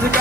I'm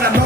gonna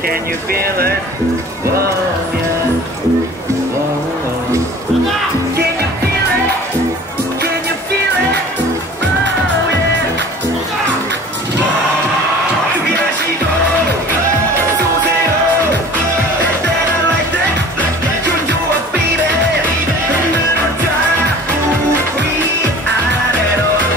Can you feel it? Whoa, yeah. Whoa, whoa.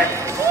back.